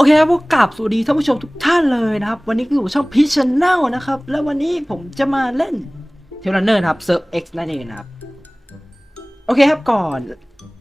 โอเคครับพวกกราบสวัสดีท่านผู้ชมทุกท่านเลยนะครับ วันนี้ก็อยู่ช่องพิชแนลนะครับ และวันนี้ผมจะมาเล่นเทเลนเนอร์ครับเซิร์ฟ X นั่นเองนะครับ โอเคครับก่อน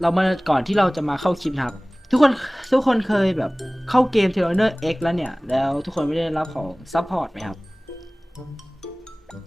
เรามาก่อนที่เราจะมาเข้าคลิปนะครับ ทุกคนทุกคนเคยแบบเข้าเกมเทเลนเนอร์ X แล้วเนี่ย แล้วทุกคนไม่ได้รับของซัพพอร์ตไหมครับ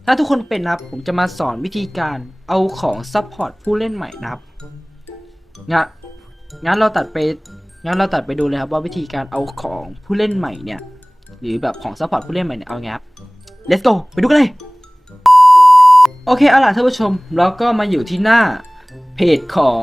ถ้าทุกคนเป็นนะครับ ผมจะมาสอนวิธีการเอาของซัพพอร์ตผู้เล่นใหม่นะครับงั้นงั้นเราตัดไป งั้นเราตัดไปดูเลยครับว่าวิธีการเอาของผู้เล่นใหม่เนี่ย หรือแบบของซัพพอร์ตผู้เล่นใหม่เนี่ยเอาไงครับ let's go ไปดูกันเลย โอเคเอาล่ะท่านผู้ชมเราก็มาอยู่ที่หน้าเพจของ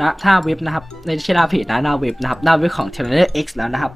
นะท่าเว็บนะครับ ในใช่หน้าเพจนะหน้าเว็บนะครับ หน้าเว็บของ t e l e r X แล้วนะครับ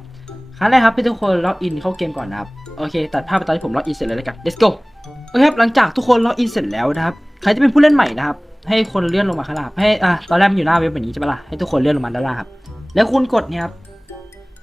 ครั้งแรกครับให้ทุกคนล็อกอินเข้าเกมก่อนนะครับ โอเค ตัดภาพไปตอนที่ผมล็อกอินเสร็จเลยแล้วกัน let's go โอเคครับหลังจากทุกคนล็อกอินเสร็จแล้วนะครับใครที่เป็นผู้เล่นใหม่นะครับให้คนเลื่อนลงมาข้างล่างครับให้อะตอนแรกมันอยู่หน้าเว็บแบบนี้ใช่ปะล่ะให้ทุกคนเลื่อนลงมาด้านล่างครับ แล้วคุณกดเนี่ยครับ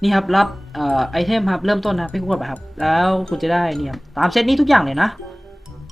นี่ครับรับอไอเทมครับเริ่มต้นนะครับให้คุณกดไปครับ แล้วคุณจะได้เนี่ยตามเซตนี้ทุกอย่างเลยนะ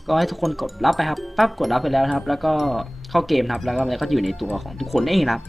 ก็ให้ทุกคนกดรับไปครับปั๊บกดรับไปแล้วครับ แล้วก็เข้าเกมครับแล้วก็มันก็อยู่ในตัวของทุกคนเองครับ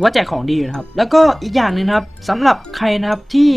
ว่าแจกของดีอยู่นะครับ แล้วก็อีกอย่างหนึ่งครับสำหรับใครนะครับที่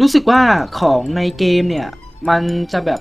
รู้สึกว่าของในเกมเนี่ยมันจะแบบ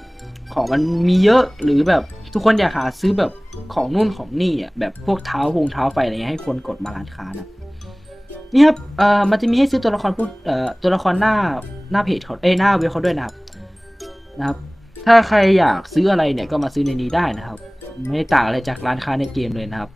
ของมันมีเยอะหรือแบบทุกคนอยากหาซื้อแบบของนู่นของนี่อะแบบพวกเท้าวงเท้าไฟอะไรเงี้ยให้คนกดมาร้านค้านะ นี่ครับเอ่อมันจะมีให้ซื้อตัวละครพูดเอ่อตัวละครหน้าหน้าเพจเขาเอ้ยหน้าเว็บเขาด้วยนะครับนะครับ ถ้าใครอยากซื้ออะไรเนี่ยก็มาซื้อในนี้ได้นะครับ ไม่ต่างอะไรจากร้านค้าในเกมเลยนะครับ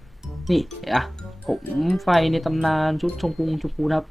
นี่เห็นปะผมไฟในตำนานชุดชมพูชมพูนะครับ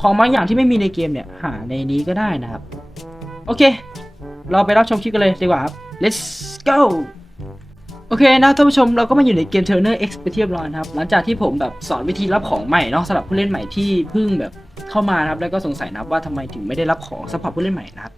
ของบางอย่างที่ไม่มีในเกมเนี่ยหาในนี้ก็ได้นะครับ โอเค เราไปรับชมคลิปกันเลยดีกว่าครับ let's go โอเคนะท่านผู้ชมเราก็มาอยู่ในเกม Turner X ไปเทียบร้อยนะครับ หลังจากที่ผมแบบสอนวิธีรับของใหม่เนาะสำหรับผู้เล่นใหม่ที่เพิ่งแบบเข้ามานะครับแล้วก็สงสัยนะว่าทำไมถึงไม่ได้รับของสำหรับผู้เล่นใหม่นะครับ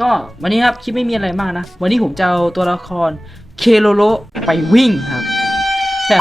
ก็วันนี้ครับคลิปไม่มีอะไรมากนะ วันนี้ผมจะเอาตัวละครเคโลโลไปวิ่งครับใช่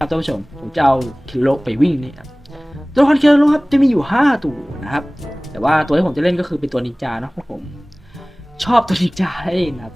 ครับท่านผู้ชมผมจะเอาเคโลโลไปวิ่งนี่ครับตัวละครเคโลโลครับจะมีอยู่ 5 ตัวนะครับ แต่ว่าตัวที่ผมจะเล่นก็คือเป็นตัวนินจาเนาะเพราะผมชอบตัวนินจาให้เองครับ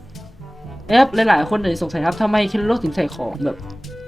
เอฟหลายๆคนอาจจะสงสัยครับทำไมเคนโรถึงใส่ของแบบ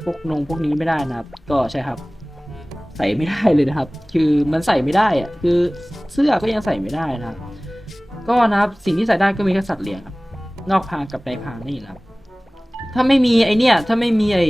พวกนงพวกนี้ไม่ได้นะครับ ก็ใช่ครับ ใส่ไม่ได้เลยนะครับ คือมันใส่ไม่ได้อะคือเสื้อก็ยังใส่ไม่ได้นะครับ ก็นะครับสิ่งที่ใส่ได้ก็มีแค่สัตว์เลี้ยงครับนอกพางกับในพางนี่นะครับ ถ้าไม่มีไอเนี่ย ถ้าไม่มีไอ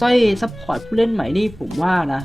สร้อยซัพพอร์ตผู้เล่นใหม่นี่ผมว่านะ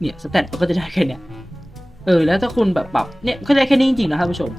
เนี่ยสเตตมันก็จะได้แค่เนี้ยเออแล้วถ้าคุณแบบปรับเนี่ยก็ได้แค่นี้จริงๆนะครับผู้ชม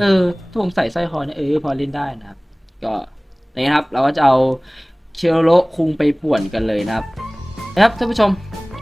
เออถ้าผมใส่สร้อยคอเนี่ยเออพอเล่นได้นะครับ ก็ นี่ครับ เราก็จะเอาเชโลคุงไปป่วนกันเลยนะครับนะครับท่านผู้ชม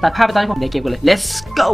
ตัดภาพไปตอนที่ผมเล่นเกมกันเลย let's go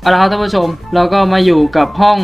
เอาละครับท่านผู้ชมเราก็มาอยู่กับห้อง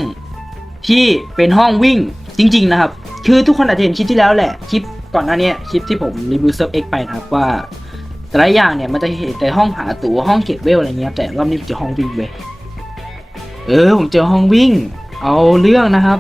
ที่เป็นห้องวิ่งจริง ๆ นะครับ คือทุกคนอาจจะเห็นคลิปที่แล้วแหละคลิปก่อนหน้านี้คลิปที่ผมรีวิวเซิร์ฟเอ็กไปนะครับว่าแต่ละอย่างเนี่ยมันจะเห็นแต่ห้องหาตัวห้องเก็บเวลอะไรเงี้ยแต่รอบนี้ผมเจอห้องวิ่งเว้ยเออผมเจอห้องวิ่ง เอาเรื่องนะครับ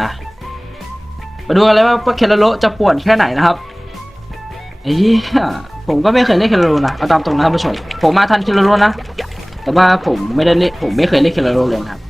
นะ มาดูกันเลยว่าว่าเคลโลจะป่วนแค่ไหนนะครับไอ้เหี้ยผมก็ไม่เคยเล่นเคลโลนะเอาตามตรงนะครับผู้ชมผมมาทันเคลโลนะแต่ว่าผมไม่ได้เล่นผมไม่เคยเล่นเคลโลเลยครับ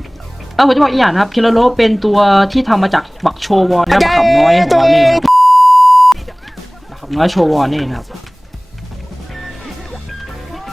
เออผมจะบอกอีกอย่างนะครับเคลโลเป็นตัวที่ทำมาจากบักโชวอนและบักขำน้อยของเราเนี่ยบักขำน้อยโชวอนนี่นะครับ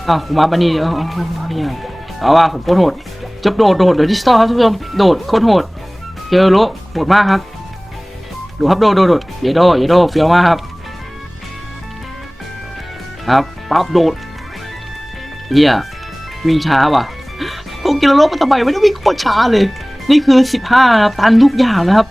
อ้าวผมมาบันนี้อ๋ออเนี่ยเอาว่าผมโคตรโหดจะโดดโดดเดี๋ยวดิจิตอครับทุกผู้ชมโดดโคตรโหดเคลโลโหดมากครับ ดูครับโดดโดดโดดเยโดเยโดเฟี้ยวมากครับ ครับปั๊บโดดเฮียวิ่งช้าว่ะโอกิโลโลปตะไบไม่ได้วิ่งโคตรช้าเลย นี่คือ 15นะครับตันทุกอย่างนะครับ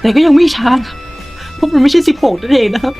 แต่ก็ยังวิ่งช้านะเพราะมันไม่ใช่ 16นั่นเองนะครับ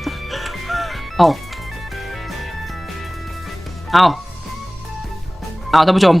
เอาเอาเอาท่านผู้ชม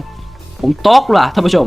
ผมตกล่ะท่านผู้ชม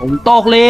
ผมตกเลย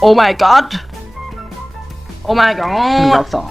โอ้ my god โอ้ my god รอบสอง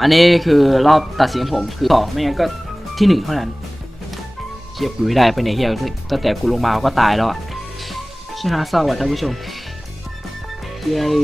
อันนี้คือรอบตัดสินผมคือสองไม่งั้นก็ที่หนึ่งเท่านั้นเชียบกูไม่ได้ไปไหนเฮียตั้งแต่กูลงมาก็ตายแล้วอะชนะเศร้าอะท่านผู้ชมเฮียเอ้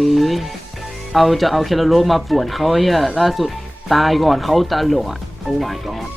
เอาจะเอาเคลโลมาป่วนเขาเฮียล่าสุดตายก่อนเขาตลอดโอ้ my god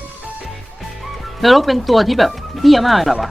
เคลโลเป็นตัวที่แบบเฮี้ยมากเลยเหรอวะ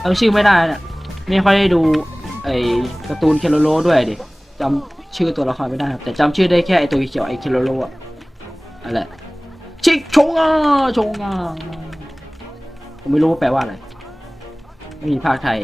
เอาชื่อไม่ได้เนี่ยไม่ค่อยได้ดูไอ้การ์ตูนเคลโลด้วยดิจำ ชื่อตัวละครไม่ได้ครับ แต่จำชื่อได้แค่ไอตัวเขียวไอเคโลโลอะอะไรชิชงอะชงอะผมไม่รู้ว่าแปลว่าอะไร ไม่มีภาคไทย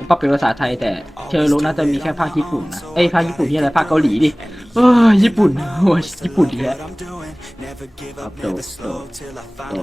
ผมปรับเป็นภาษาไทยแต่เชอร์โลน่าจะมีแค่ภาคญี่ปุ่นนะเอ้ยภาคญี่ปุ่นนี่อะไรภาคเกาหลีดิเอ้ยญี่ปุ่นโอ้ยญี่ปุ่นดีแหละครับโดดโด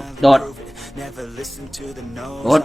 ดโดดโดด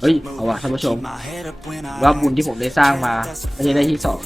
เฮ้ยเอาว่ะท่านผู้ชม ว่าบุญที่ผมได้สร้างมาไม่ใช่ได้ที่สอง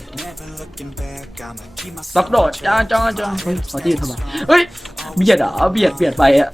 บักโดดจ้าจ้าจ้าเฮ้ยขอที่ทำไมเฮ้ยเบียดเหรอเบียดเบียดไปอะ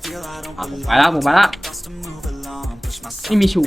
อะผมไปละผมไปละนี่มีชู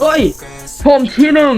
เฮ้ย ผมที่หนึ่ง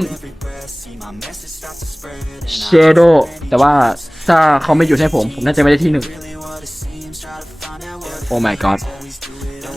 เชโดแต่ว่าถ้าเขาไม่หยุดให้ผม ผมน่าจะไม่ได้ที่หนึ่งโอ้ my god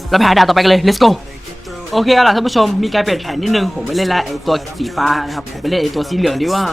เราไปหาดาวต่อไปกันเลย let's go โอเคเอาล่ะท่านผู้ชมมีการเปลี่ยนแผนนิดนึง ผมไม่เล่นละไอตัวสีฟ้านะครับ ผมไปเล่นไอตัวสีเหลืองดีกว่า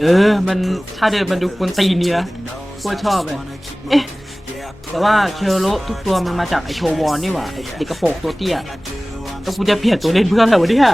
เออ มันถ้าเดินมันดูกวนตีนนี่นะโคตรชอบเลยเอ๊ะแต่ว่าเชอร์โรทุกตัวมันมาจากไอโชวอนนี่หว่าไอ้เด็กกระโปรงตัวเตี้ย แล้วกูจะเปลี่ยนตัวเล่นเพื่ออะไรวะเนี่ย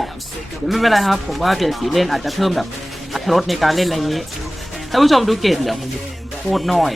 เดี๋ยวไม่เป็นไรครับ ผมว่าเปลี่ยนสีเล่นอาจจะเพิ่มแบบอรรถรสในการเล่นอะไรอย่างนี้ท่านผู้ชมดูเกรดเหลืองผมโคตรน้อย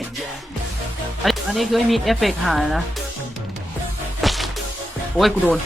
อันนี้อันนี้คือไม่มีเอฟเฟกต์หายนะ โอ้ยกูโดน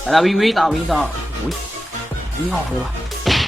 แต่เราวิ่งวิ่งต่อวิ่งต่อโอ้ยวิ่งออกเลยว่ะ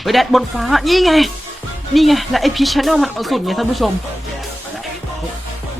เฮ้ยแดดบนฟ้า นี่ไง นี่ไง และไอพีชแนลมันเอาสุดไงท่านผู้ชม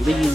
ได้ยิน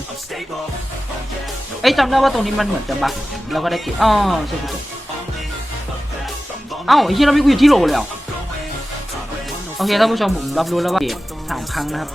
เอ้ยจำได้ว่าตรงนี้มันเหมือนจะบั๊กเราก็ได้เก็บอ๋อใช่ถูก เอ้าไอ้ที่เราไม่กูอยู่ที่โหลเลยเหรอโอเคท่านผู้ชมผมรับรู้แล้วว่าเกตสามครั้งนะครับ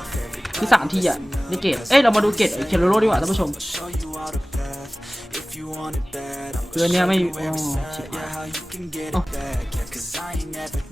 คือสามทีอะได้เกตเอ้ยเรามาดูเกตไอ้เคโรโรดีกว่าท่านผู้ชมคืออันเนี้ยไม่อ๋อชิบหาย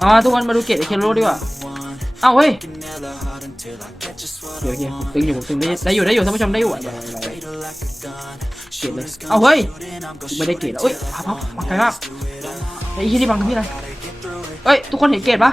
เอ้ามาทุกคนมาดูเกตไอ้เคโรโรดีกว่าเอ้าเฮ้ยเดี๋ยวเดี๋ยวผมตึงอยู่ผมตึงได้ได้อยู่ได้อยู่ท่านผู้ชมได้อยู่อะเดี๋ยวเราเกตเลยเอ้าเฮ้ยไม่ได้เกตแล้วเอ้ยพับพับมาไกลมาก ไอ้ที่ที่บังคือที่อะไรเอ้ยทุกคนเห็นเกตปะ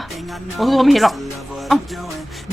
โอ้ทุกคนไม่เห็นหรอกเอ้า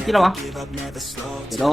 ที่เราวะเดี๋ยวโด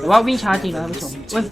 แต่ว่าวิ่งช้าจริงนะท่านผู้ชมเฮ้ย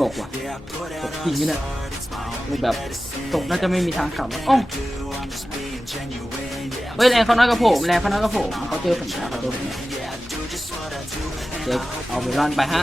ตกว่ะตกจริงเนี่ยแบบตกน่าจะไม่มีทางกลับอ๋อเฮ้ยแรงเขาน้อยกับผมแรงเขาน้อยกับผมเขาเจอผมนะเขาเจอผมนะเดี๋ยวเอาเมลอนไปฮะ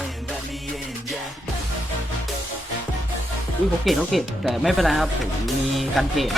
อุ้ยเขาเกตเขาเกตแต่ไม่เป็นไรครับผมมีการเกต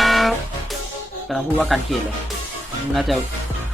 กำลังพูดว่าการเกตเลยน่าจะ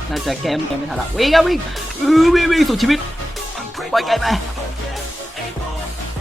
น่าจะแก้มแก้มไม่ทันละวิ่งครับวิ่งอือวิ่งวิ่งสุดชีวิตปล่อยไกลไป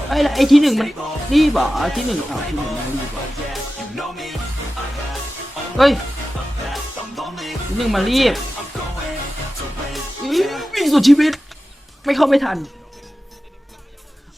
ไอ้ล้วไอ้ที่หนึ่งมันรีบเหรอที่หนึ่งอ้าวที่หนึ่งมันรีบเฮ้ยที่หนึ่งมารีบวิ่งสุดชีวิต ไม่เข้าไม่ทัน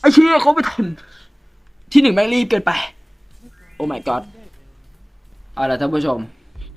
ไอ้เชี่ยเขาไม่ทัน ที่หนึ่งแม่งรีบเกินไป โอ้ my god เอาละท่านผู้ชม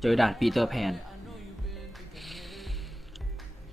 เจอด่านปีเตอร์แพน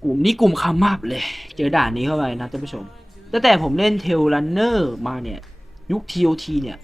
กลุ่มนี้กลุ่มคำมากเลย เจอด่านนี้เข้าไปนะท่านผู้ชม ตั้งแต่ผมเล่นเทลรันเนอร์มาเนี่ย ยุค TOT เนี่ย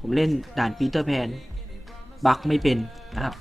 ผมเล่นด่านปีเตอร์แพน บักไม่เป็นนะครับ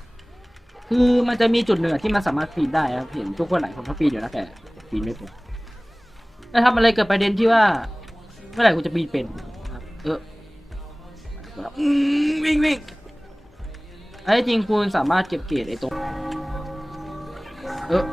คือมันจะมีจุดหนึ่งอที่มันสามารถปีนได้ครับ เห็นทุกคนหลายคนเขาปีนอยู่นะแต่ปีนไม่เป็นแล้วทำอะไรเกิดประเด็นที่ว่าเมื่อไหร่กูจะปีนเป็น เอออืมวิ่งวิ่งไอ้จริงคุณสามารถเก็บเกรดไอ้ตรง เออ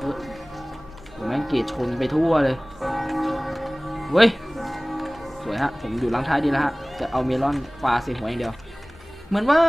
เออผมแม่งเกรดชนไปทั่วเลย เว้ย สวยฮะ ผมอยู่ลังท้ายดีแล้วฮะ จะเอาเมลอนฟาส่หัวอย่างเดียว เหมือนว่า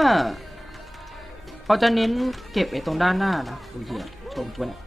เขาจะเน้นเก็บไอ้ตรงด้านหน้านะคุณเทียชมตัวเนี่ย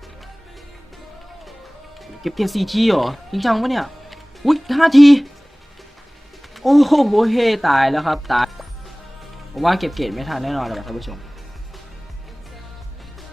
เก็บเพียงสี่ทีเหรอ จริงจังปะเนี่ย อุ้ยห้าที โอ้โหเฮตายแล้วครับตาย ผมว่าเก็บเกรดไม่ทันแน่นอนเลยว่ะท่านผู้ชม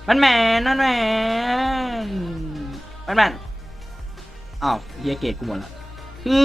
มันแมนนั่นแมนมันแมนอ้าวเฮียเกรดกูหมดละคือ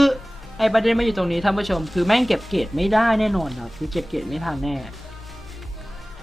ไอ้ประเด็นมาอยู่ตรงนี้ท่านผู้ชม คือแม่งเก็บเกรดไม่ได้แน่นอนครับคือเก็บเกรดไม่ทันแน่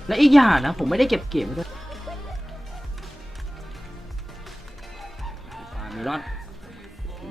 และอีกอย่างนะ ผมไม่ได้เก็บเกรดไม่ได้ปาเมลอน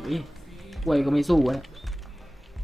อุ้ยกล้วยก็ไม่สู้วะ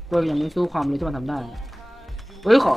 เนี่ยกล้วยก็ยังไม่สู้ความรู้ที่มันทำได้เฮ้ยขอ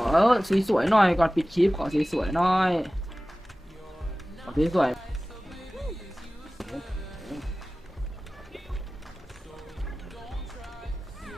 สีสวยหน่อยก่อนปิดคลิปขอสีสวยหน่อยขอสีสวย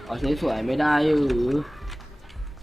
ขอสีสวยไม่ได้หรือ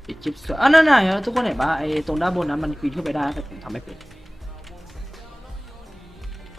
ปิดคลิปสวยอะนั่นน่ะทุกคนเห็นปะไอ้ตรงด้านบนนั้นมันปีนขึ้นไปได้แต่ผมทำไม่เป็น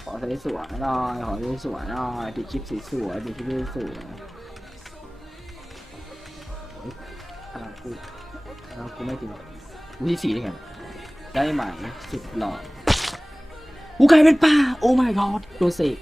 ขอสีสวยหน่อยขอสีสวยหน่อยปิดคลิปสวยปิดคลิปสวย กูพลังกูไม่จริงกูที่สี่ได้ไงได้ไหมสุดหล่อกูกลายเป็นป่าโอ้ my god ตัวเสก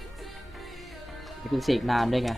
เป็นเสกนานด้วยไง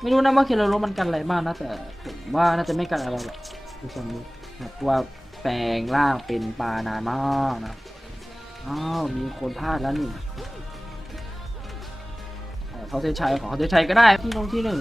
ไม่รู้นะว่าเคโรโรมันกันอะไรบ้างนะ แต่ผมว่าน่าจะไม่กันอะไรหรอกดูทรงนี้นะเพราะว่าแปลงร่างเป็นปลานานมากนะอ้าวมีคนพลาดแล้วนี่ขอเขาเส้นชัยขอเขาเส้นชัยก็ได้ที่ลงที่หนึ่ง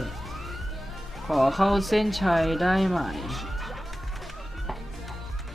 ขอเข้าเส้นชัยได้ไหม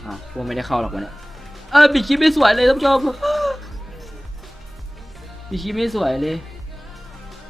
อะพวกไม่ได้เข้าหรอกวันนี้เออบิดคลิปไม่สวยเลยท่านผู้ชมบิดคลิปไม่สวยเลย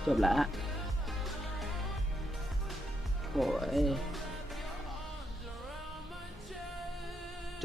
จบละโอ้ย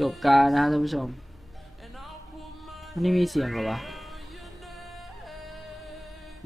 จบการนะท่านผู้ชมมันไม่มีเสียงหรอวะ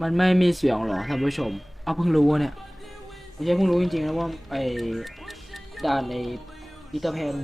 มันไม่มีเสียงหรอท่านผู้ชม เอาเพิ่งรู้เนี่ย ไม่ใช่เพิ่งรู้จริงๆนะว่าไอ้ด่านในปีเตอร์แพน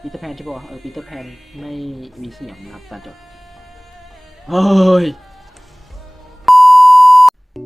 ปีเตอร์แพนใช่ป่ะเออปีเตอร์แพนไม่มีเสียงนะครับตอนจบเฮ้ย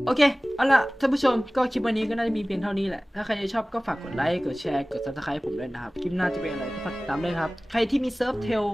โอเค เอาล่ะท่านผู้ชมก็คลิปวันนี้ก็น่าจะมีเพียงเท่านี้แหละ ถ้าใครชอบก็ฝากกดไลค์ กดแชร์ กด subscribe ให้ผมด้วยนะครับ คลิปหน้าจะเป็นอะไรก็ฝากติดตามด้วยครับ ใครที่มีเซิร์ฟเทล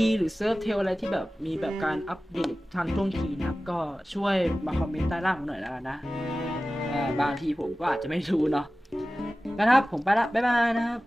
ดีๆ หรือเซิร์ฟเทลอะไรที่แบบมีแบบการอัปเดตทันท่วงทีนะครับ ก็ช่วยมาคอมเมนต์ใต้ล่างผมหน่อยแล้วกันนะอ่าบางทีผมก็อาจจะไม่รู้เนาะนะครับผมไปละบ๊ายบายนะครับ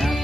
นะครับ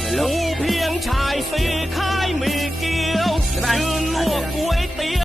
เดี๋ยวลบกูเพียงชายสี่ค่ายมีเกี่ยวบ๊ายบายยืนลวกก๋วย